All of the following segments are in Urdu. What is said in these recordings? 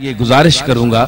یہ گزارش کروں گا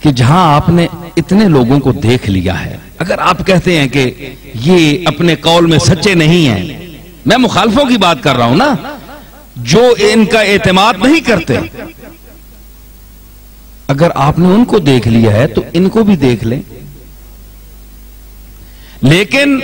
کہ جہاں آپ نے اتنے لوگوں کو دیکھ لیا ہے، اگر آپ کہتے ہیں کہ یہ اپنے قول میں سچے نہیں ہیں، میں مخالفوں کی بات کر رہا ہوں نا، جو ان کا اعتماد نہیں کرتے۔ اگر آپ نے ان کو دیکھ لیا ہے تو ان کو بھی دیکھ لیں۔ لیکن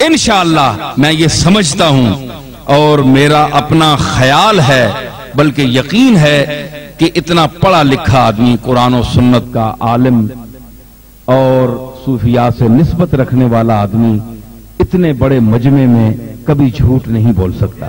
انشاءاللہ میں یہ سمجھتا ہوں اور میرا اپنا خیال ہے، بلکہ یقین ہے کہ اتنا پڑھا لکھا آدمی قرآن و سنت کا عالم اور صوفیاء سے نسبت رکھنے والا آدمی اتنے بڑے مجمع میں کبھی جھوٹ نہیں بول سکتا۔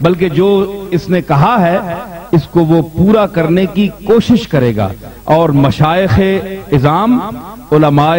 بلکہ جو اس نے کہا ہے، اس کو وہ پورا کرنے کی کوشش کرے گا۔ اور مشائق ازام علماء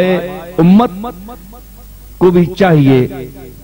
امت کو بھی چاہیے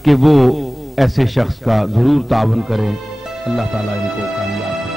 کہ وہ ایسے شخص کا ضرور تعاون کریں۔ اللہ تعالیٰ ان کو کامیاب